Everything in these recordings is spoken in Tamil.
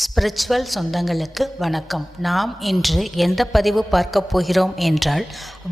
ஸ்பிரிச்சுவல் சொந்தங்களுக்கு வணக்கம். நாம் இன்று எந்த பதிவு பார்க்க போகிறோம் என்றால்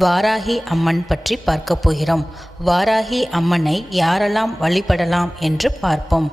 வாராகி அம்மன் பற்றி பார்க்க போகிறோம். வாராகி அம்மனை யாரெல்லாம் வழிபடலாம் என்று பார்ப்போம்.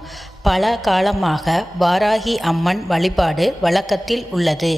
பல காலமாக வாராகி அம்மன் வழிபாடு வழக்கத்தில் உள்ளது.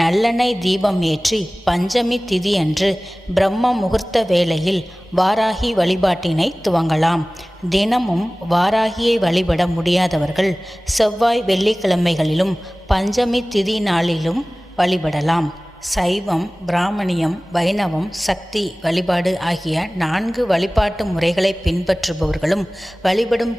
நல்லெண்ணெய் தீபம் ஏற்றி பஞ்சமி திதியன்று பிரம்ம முகூர்த்த வேளையில் வாராகி வழிபாட்டினை துவங்கலாம். தினமும் வாராகியை வழிபட முடியாதவர்கள் செவ்வாய் வெள்ளிக்கிழமைகளிலும் பஞ்சமி திதி நாளிலும் வழிபடலாம். சைவம் பிராமணியம் வைணவம் சக்தி வழிபாடு ஆகிய நான்கு வழிபாட்டு முறைகளை பின்பற்றுபவர்களும் வழிபடும்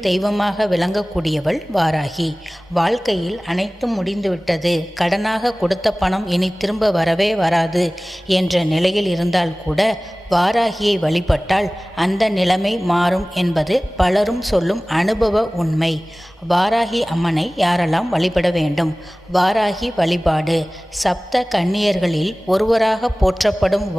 தெய்வமாக விளங்கக்கூடியவள் வாராகி. வாழ்க்கையில் அனைத்தும் முடிந்துவிட்டது. கடனாக கொடுத்த பணம் இனி திரும்ப வரவே வராது என்ற நிலையில் இருந்தால் கூட வாராகியை வழிபட்டால் அந்த நிலைமை மாறும் என்பது பலரும் சொல்லும் அனுபவ உண்மை. வாராகி அம்மனை யாரெல்லாம் வழிபட வேண்டும்? வாராகி வழிபாடு. சப்த கன்னியர்களில் ஒருவராக போற்றப்படும்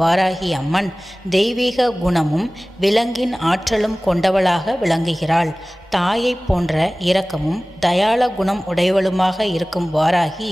வாராகி அம்மன் தெய்வீக குணமும் விலங்கின் ஆற்றலும் கொண்டவளாக விளங்குகிறாள். தாயை போன்ற இரக்கமும் தயாள குணம் உடையவளுமாக இருக்கும் வாராகி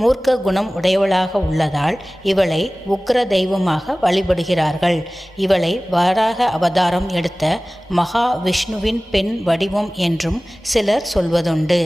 மூர்க்க குணம் உடையவளாக உள்ளதால் இவளை உக்ர தெய்வமாக வழிபடுகிறார்கள். இவளை வாராக அவதாரம் எடுத்த மகா விஷ்ணுவின் பெண் வடிவம் என்றும் சிலர் சொல்வதுண்டு.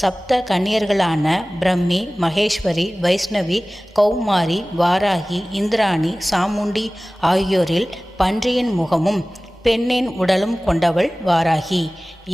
சப்த கன்னியர்களான பிரம்மி மகேஸ்வரி வைஷ்ணவி கௌமாரி வாராகி இந்திராணி சாமுண்டி ஆகியோரில் பன்றியின் முகமும் பெண்ணின் உடலும் கொண்டவள் வாராகி.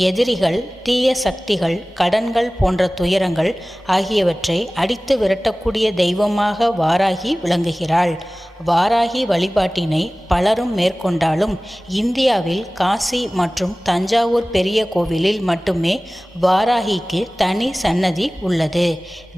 எதிரிகள் தீய சக்திகள் கடன்கள் போன்ற துயரங்கள் ஆகியவற்றை அடித்து விரட்டக்கூடிய தெய்வமாக வாராகி விளங்குகிறாள். வாராகி வழிபாட்டினை பலரும் மேற்கொண்டாலும் இந்தியாவில் காசி மற்றும் தஞ்சாவூர் பெரிய கோவிலில் மட்டுமே வாராகிக்கு தனி சன்னதி உள்ளது.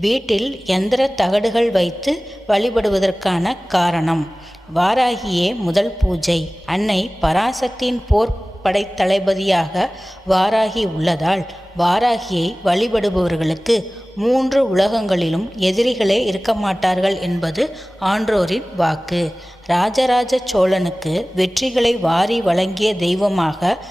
வீட்டில் எந்திர தகடுகள் வைத்து வழிபடுவதற்கான காரணம். வாராகியே முதல் பூஜை. அன்னை பராசக்தியின் போர் படைத்தளபதியாக வாராகி உள்ளதால் வாராகியை வழிபடுபவர்களுக்கு மூன்று உலகங்களிலும் எதிரிகளே இருக்க மாட்டார்கள் என்பது ஆன்றோரின் வாக்கு. ராஜராஜ சோழனுக்கு வெற்றிகளை வாரி வழங்கிய தெய்வமாக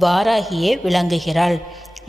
வாராகியே விளங்குகிறாள்.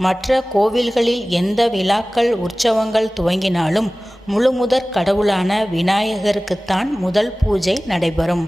மற்ற கோவில்களில் எந்த விழாக்கள் உற்சவங்கள் துவங்கினாலும் முழுமுதற் கடவுளான விநாயகருக்குத்தான் முதல் பூஜை நடைபெறும்.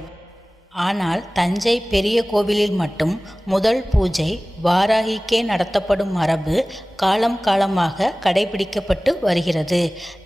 ஆனால் தஞ்சை பெரிய கோவிலில் மட்டும் முதல் பூஜை வாராகிக்கே நடத்தப்படும் மரபு காலம் காலமாக கடைபிடிக்கப்பட்டு வருகிறது.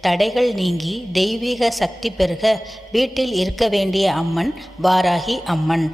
தடைகள் நீங்கி தெய்வீக சக்தி பெருக வீட்டில் இருக்க வேண்டிய அம்மன் வாராகி அம்மன்.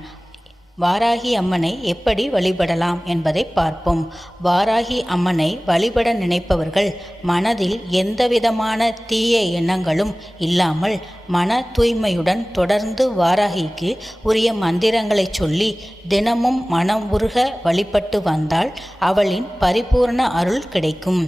வாராகி அம்மனை எப்படி வழிபடலாம் என்பதை பார்ப்போம். வாராகி அம்மனை வழிபட நினைப்பவர்கள் மனதில் எந்தவிதமான தீய எண்ணங்களும் இல்லாமல் மன தூய்மையுடன் தொடர்ந்து வாராகிக்கு உரிய மந்திரங்களை சொல்லி தினமும் மனம் உருக வழிபட்டு வந்தால் அவளின் பரிபூர்ண அருள் கிடைக்கும்.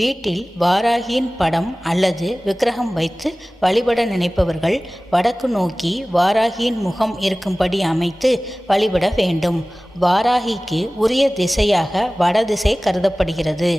வீட்டில் வாராகியின் படம் அல்லது விக்கிரகம் வைத்து வழிபட நினைப்பவர்கள் வடக்கு நோக்கி வாராகியின் முகம் இருக்கும்படி அமைத்து வழிபட வேண்டும். வாராகிக்கு உரிய திசையாக வடதிசை கருதப்படுகிறது.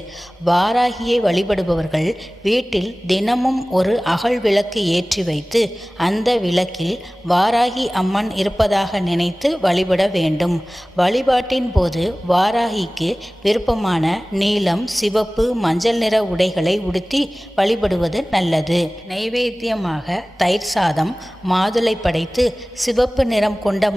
வாராகியை வழிபடுபவர்கள் வீட்டில் தினமும் ஒரு அகல் விளக்கு ஏற்றி வைத்து அந்த விளக்கில் வாராகி அம்மன் இருப்பதாக நினைத்து வழிபட வேண்டும். வழிபாட்டின் போது வாராகிக்கு விருப்பமான நீலம் சிவப்பு மஞ்சள் நிற உடைகளை உடுத்தி வழிபடுவது நல்லது. நைவேத்தியமாக தயிர் சாதம் மாதுளை படைத்து சிவப்பு நிறம் கொண்ட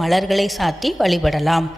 மலர்களை சாத்தி வழிபடலாம்.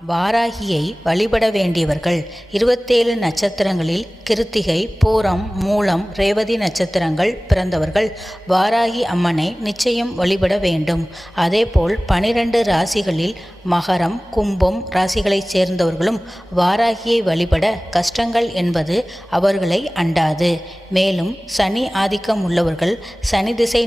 வாராகியை வழிபட வேண்டியவர்கள் இருபத்தேழு நட்சத்திரங்களில் கிருத்திகை பூரம் மூலம் ரேவதி நட்சத்திரங்கள் பிறந்தவர்கள் வாராகி அம்மனை நிச்சயம் வழிபட வேண்டும். அதேபோல் பனிரெண்டு ராசிகளில் மகரம் கும்பம் ராசிகளைச் சேர்ந்தவர்களும் வாராகியை வழிபட கஷ்டங்கள் என்பது அவர்களை அண்டாது. மேலும் சனி ஆதிக்கம் உள்ளவர்கள் சனி திசை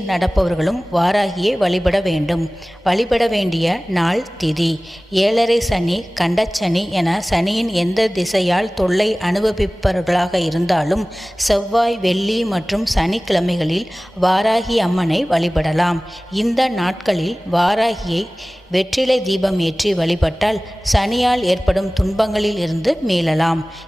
நடப்பவர்களும் வாராகியை வழிபட வேண்டும். வழிபட வேண்டிய நாள் திதி. ஏழரை சனி கண்டச்சனி என சனியின் எந்த திசையால் தொல்லை அனுபவிப்பவர்களாக இருந்தாலும் செவ்வாய் வெள்ளி மற்றும் சனிக்கிழமைகளில் வாராகி அம்மனை வழிபடலாம். இந்த நாட்களில் வாராகியை வெற்றிலை தீபம் ஏற்றி வழிபட்டால் சனியால் ஏற்படும் துன்பங்களில் இருந்து மீளலாம்.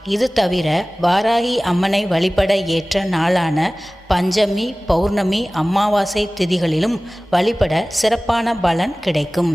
இது தவிர வாராகி அம்மனை வழிபட ஏற்ற நாளான பஞ்சமி பௌர்ணமி அமாவாசை திதிகளிலும் வழிபட சிறப்பான பலன் கிடைக்கும்.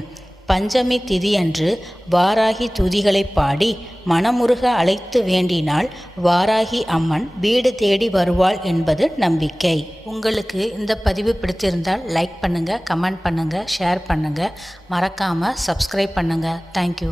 பஞ்சமி திதியன்று வாராகி துதிகளை பாடி மனமுருக அழைத்து வேண்டினால் வாராகி அம்மன் வீடு தேடி வருவாள் என்பது நம்பிக்கை. உங்களுக்கு இந்த பதிவு பிடித்திருந்தால் லைக் பண்ணுங்கள் கமெண்ட் பண்ணுங்கள் ஷேர் பண்ணுங்கள் மறக்காமல் சப்ஸ்கிரைப் பண்ணுங்கள் தேங்க்யூ